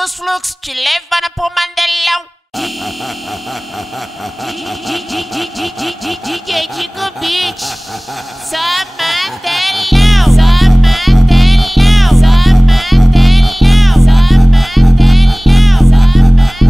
dos fluxos, te levando pro Mandelão. DJ Digo Beat, só Mandelão, só Mandelão, só Mandelão, só Mandelão, só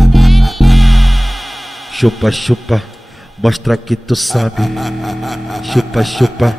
Mandelão. Chupa, chupa, mostra que tu sabe. Chupa, chupa,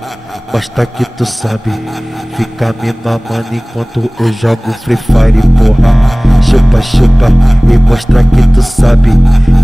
mostra que tu sabe. Fica me mamando enquanto eu jogo Free Fire, porra. Chupa, chupa e mostra que tu sabe.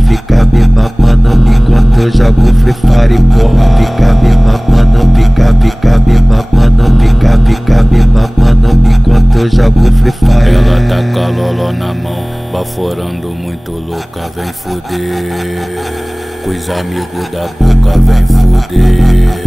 Fica me mamando enquanto eu jogo Free Fire, porra. Fica me mamando, fica, fica me mamando, fica, fica me mamando enquanto eu jogo Free Fire. Ela tá com a loló na mão, baforando muito louca, vem fuder. Os amigos da boca, vem fuder.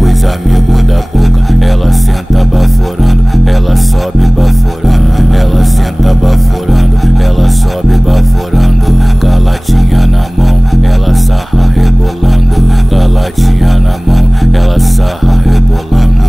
Os amigos da boca, ela senta baforando, ela sobe baforando, ela senta baforando, ela sobe baforando. Calatinha na mão, ela sarra rebolando. Calatinha na mão, ela sarra rebolando.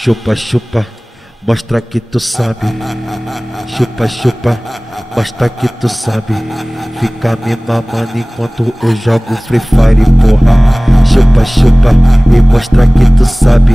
Chupa, chupa, mostra que tu sabe. Chupa, chupa, mostra que tu sabe. Fica me mamando enquanto eu jogo Free Fire, porra. Chupa, chupa e mostra que tu sabe.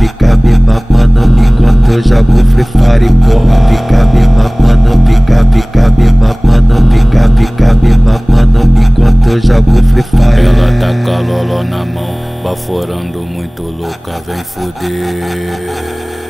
Fica me mamando enquanto eu jogo Free Fire, porra. Fica me mamando, fica, fica me mamando, fica, fica me mamando enquanto eu jogo Free Fire. Ela tá com a loló na mão, Baforando muito louca, vem fuder.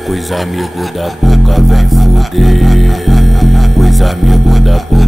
Com os amigos da boca, vem fuder. Com os amigos da boca.